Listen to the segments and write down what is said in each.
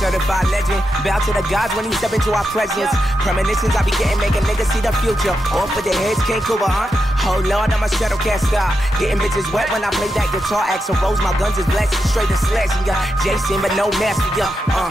certified legend. Bow to the gods when you step into our presence. Premonitions I be getting, make a nigga see the future. All for the heads, can't Kuba, huh? Oh Lord, I'm a shadow cast star. Getting bitches wet when I play that guitar. Axl Rose, my guns is blessed, straight to slashing ya. Jason, but no master ya. Uh,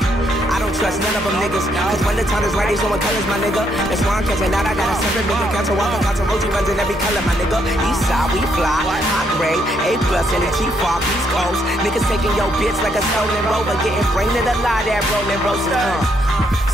I don't trust none of them niggas. Cause when the time is right, they showing colors, my nigga. That's why I'm catching out. I got a separate nigga. Counter walker, counter road, runs in every color, my nigga. East side, we fly. High grade, A plus, and Chief Fog, East Coast. Niggas taking your bitch like a stolen rover. Getting brain in the lie, that rolling roaster. Uh.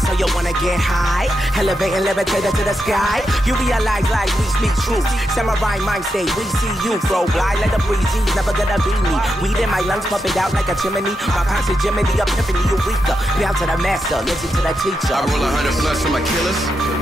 So you wanna get high, elevate and levitate to the sky. You realize like we speak truth. Samurai mind state, we see you, bro. Fly like a breezy, never gonna be me. Weed in my lungs, pumping out like a chimney. My conscious Jiminy, epiphany, eureka. Down to the master, listen to the teacher. I roll a hundred plus on my killers,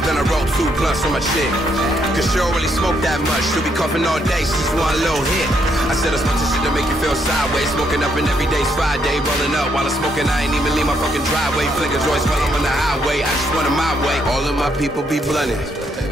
then I roll two plus on my chick. Cause she don't really smoke that much. She'll be coughing all day, she's one little hit. I said I smoke this shit to make you feel sideways. Smoking up and every day's Friday. Rolling up while I'm smoking, I ain't even leave my fucking driveway. Flickers always while I'm on the highway. I just want it my way. All of my people be blunted.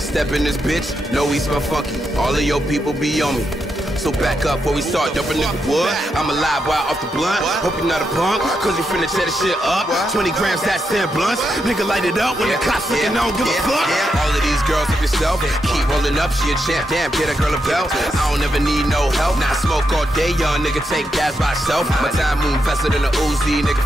Step in this bitch, know we smell funky. All of your people be on me. So back up before we start dumping nigga wood. I'm alive while off the blunt. Hope you're not a punk, cause you finna tear the shit up. 20 grams, that's 10 blunts. Nigga light it up when the cops looking, I don't give a fuck. All of these girls up yourself, keep rolling up, she a champ. Damn, get a girl a belt. I don't ever need no help. Now I smoke all day, young nigga take gas by itself. My time move faster than a Uzi. Nigga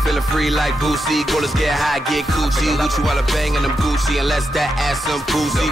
feeling free like Boosie. Go let's get high, get coochie. Gucci while I'm banging them Gucci. Unless that ass some pussy.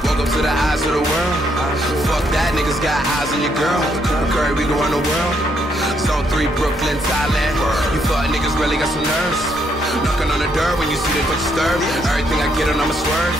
Welcome to the eyes of the world. Fuck that, niggas got eyes on your girl. Curry, we go run the world. Zone 3, Brooklyn, Thailand. You fuck niggas really got some nerves. Knocking on the door when you see the bitch disturb. Everything I get on, I'ma swerve.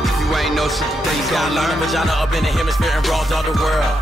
If you ain't know shit, then you gon' learn. vagina up in the hemisphere and brawls all the world.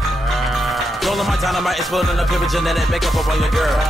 Rolling my dynamite is building a pivot genetic makeup up on your girl.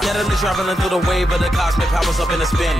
Steadily traveling through the wave of the cosmic powers up in the spin.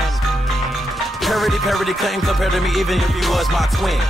Parody, parody, couldn't compare to me even if you was my twin.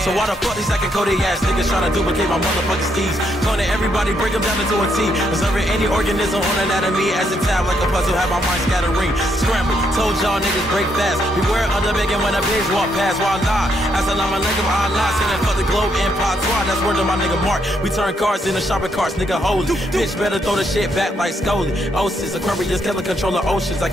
So why the fuck these acting Cody ass niggas trying to duplicate my motherfucking steeds? Cloning everybody, break them down into a T. Observing any organism on anatomy as a tab like a puzzle, have my mind scattering. Scramble, told y'all niggas break fast. Beware of the begging when a pigs walk past. While nah, assalamu alaikum, Allah, sending for the globe in patois. That's word to my nigga Mark. We turn cars into shopping carts, nigga holy. Bitch better throw the shit back like Scully. Osis, Aquarius, killer controller oceans. I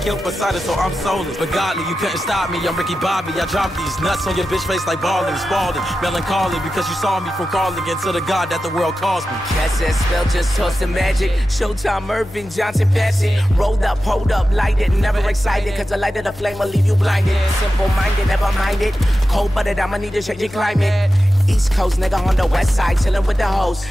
killed Poseidon, so I'm soulless. But godly, you couldn't stop me. I'm Ricky Bobby. I drop these nuts on your bitch face like balling, Spalding. Melancholy because you saw me from crawling into the god that the world calls me. Cast that spell, just toss the magic. Showtime, Earvin, Johnson, Bassett. Rolled up, hold up, lighted, never excited. Cause the light of the flame will leave you blinded. Simple minded, never minded. Cold blooded, I'ma need to change your climate. East Coast nigga on the west side, chillin' with the hoes.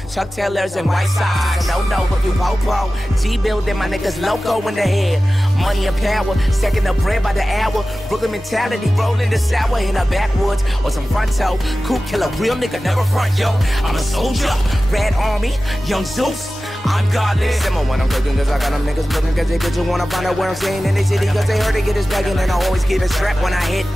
Chuck Taylors and White Sox. No, no, if you popo. G building, my niggas loco in the head. Money and power, second up bread by the hour. Brooklyn mentality, rolling the sour in the backwoods or some front toe. Cool killer, real nigga, never front, yo. I'm a soldier, Red Army, Young Zeus. I'm godless. Simmer when I'm cooking, cause I got them niggas looking, cause they bitches wanna find out where I'm staying in the city, cause they heard it get his bagging, and I always keep it strapped when I hit.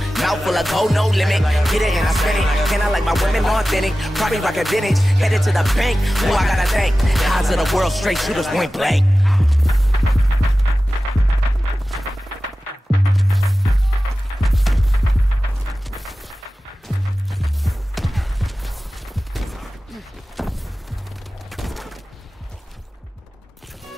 Mouth full of gold, no limit. Get it and I spend it. And I like my women authentic. Probably rock a vintage. Headed to the bank. Who I gotta thank? Eyes of the world, straight shooters point blank.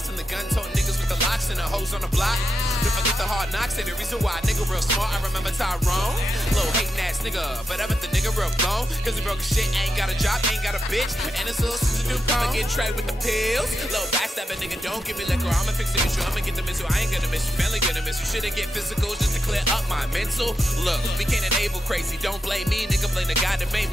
Mama and the gun toting niggas with the locks and the hoes on the block. Don't forget the hard knocks, say the reason why a nigga real smart. I remember Tyrone. Little hating ass nigga, but I bet the nigga real gone. Cause he broke his shit, ain't got a job, ain't got a bitch. And it's his little sister do and get tracked with the pills. Little backstabbing nigga, don't give me liquor. I'ma fix the issue, I'ma get the missile. I ain't gonna miss you, family gonna miss you. Shouldn't get physical just to clear up my mental. Look, we can't enable crazy. Don't blame me, nigga, blame the guy that made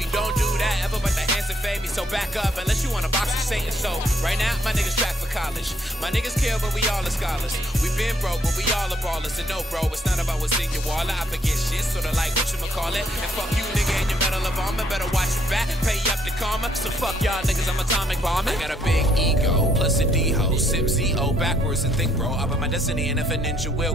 me. Don't do that ever, but the hands that fade me. So back up, unless you wanna box with Satan. So right now, my niggas track for college. My niggas kill, but we all are scholars. We been broke, but we all are ballers. And no, bro, it's not about what's in your wallet. I forget shit, sorta like what you call it. And fuck you, nigga, and your medal of honor. Better watch your back, pay up the karma. So fuck y'all niggas, I'm atomic bomb. I got a big ego, plus a D-ho. Sip Z-O backwards and think, bro. Up in my destiny, and if a ninja will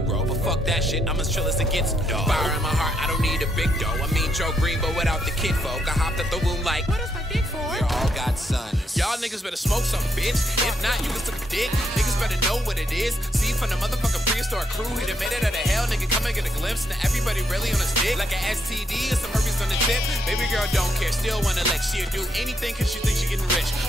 grow. But fuck that shit, I'm as chill as it gets. Dog. Fire in my heart, I don't need a big dough. I mean Joe Green, but without the kid folk. I hopped up the womb like, what is my? We all got sons. Y'all niggas better smoke some, bitch. If not, you can suck a dick. Niggas better know what it it is. See from the motherfucking prehistoric crew, he done made it out of hell. Nigga, come and get a glimpse. Now everybody really on his dick. Like an STD or some herpes on the tip. Baby girl don't care, still wanna let She'll do anything cause she thinks she getting rich.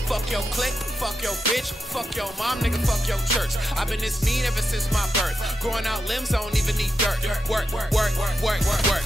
Fuck your clique, fuck your bitch, fuck your mom, nigga, fuck your church. I've been this mean ever since my birth. Growing out limbs, I don't even need dirt. Work, work, work, work, work, work.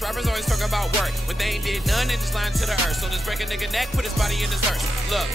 Rappers always talk about work. When they ain't did none, they just lying to the earth. So just break a nigga neck, put his body in his hearse. Look.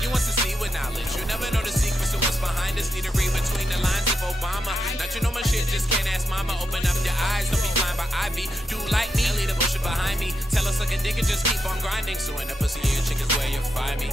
You want to see with knowledge. You never know the secrets of what's behind us. Need to read between the lines of Obama. Not you know my shit, just can't ask mama. Open up your eyes, don't be blind by Ivy. Do like me, leave the bullshit behind me. Tell us like a and just keep on grinding. So in the pussy, you chick is where you find me.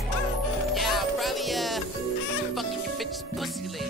Yeah, probably uh fucking your bitch's pussy leg,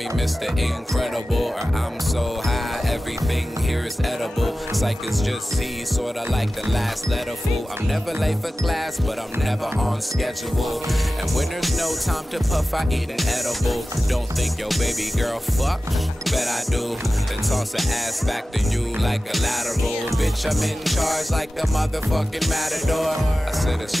Mr. Incredible, or I'm so high, everything here is edible. Like it's just C, sorta like the last letter fool. I'm never late for class, but I'm never on schedule. And when there's no time to puff, I eat an edible. Don't think your baby girl fuck, bet I do. Then toss an ass back to you like a lateral. Bitch, I'm in charge like the motherfucking matador. I said it's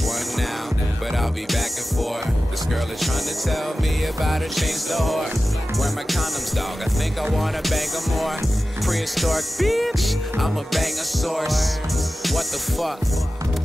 one now, but I'll be back and forth. This girl is trying to tell me about it, change the whore. Wear my condoms, dog. I think I wanna bang her more. Prehistoric bitch, I'm a banger source. What the fuck?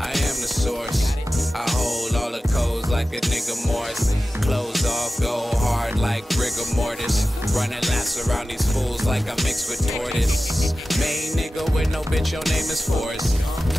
I am the source. I hold all the codes like a nigga Morris. Close off, go hard like rigor mortis. Running laps around these fools like I'm mixed with tortoise. Main nigga with no bitch, your name is Forrest.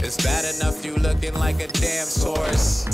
It's bad enough you looking like a damn source.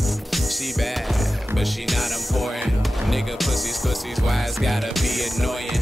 She bad, but she not important. Nigga, pussies, pussies, why it's gotta be annoying?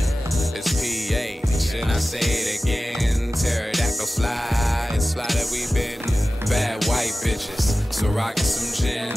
It's PH, and I say it again. Pterodactyl fly, it's fly that we been. Bad white bitches, so rockin' some gin.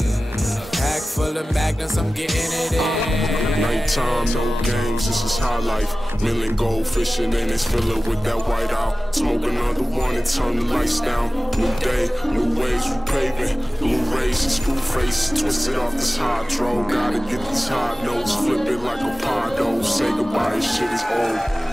Pack full of magnets, I'm getting it in. Nighttime, no games, this is high life. Milling gold fishing and it's filling with that white out. Smoke another one and turn the lights down. New day, new ways we paving. Blue rays and screw faces twisted off this hydro. Gotta get these hard notes, flip it like a pondo. Say goodbye, this shit is old.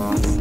lost.